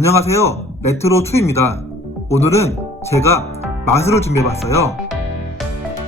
안녕하세요. 레트로 2입니다. 오늘은 제가 마술을 준비해봤어요.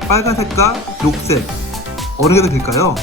빨간색과 녹색 어느 게 더 길까요?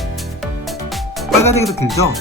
빨간색이 더 길죠?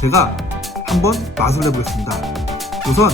제가 한번 마술을 해보겠습니다. 우선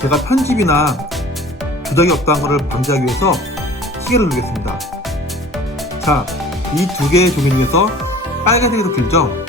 제가 편집이나 조작이 없다는 것을 방지하기 위해서 시계를 누르겠습니다. 자, 이 두 개의 종이 중에서 빨간색이 더 길죠?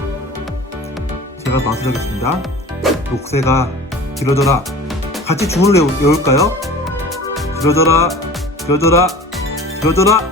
제가 마술하겠습니다. 녹색아, 길어져라. 같이 주문을 외울까요? 길어져라, 길어져라, 길어져라.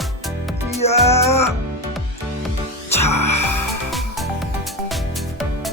이야! 자.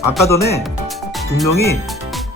아까 전에 분명히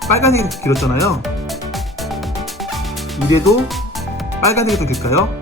빨간색이 더 길었잖아요. 이래도 빨간색이 더 길까요?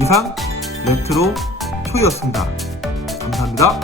이상 레트로 초이였습니다. 감사합니다.